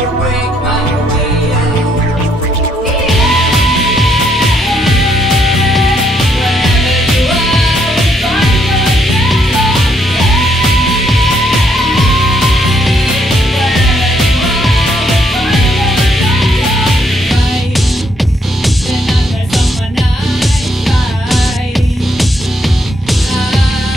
We.